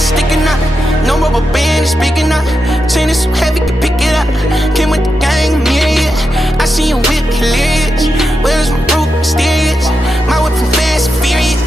sticking up. No rubber band is speaking up. Chain is so heavy, can pick it up. Came with the gang, myriad. I see you with hilarious. Where's my root mysterious? My whip from fast and furious.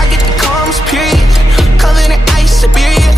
I get the calms, period. Covered in ice, Siberia.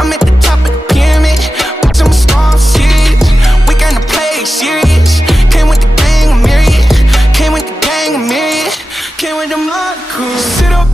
I'm at the top of the pyramid. Watching my storm serious. We gonna play serious. Came with the gang, myriad. Came with the gang, myriad. Came with the mob crew. Sit up,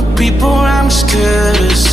the people I'm scared as